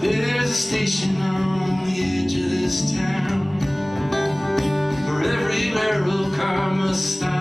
There's a station on the edge of this town Where every railroad car must stop.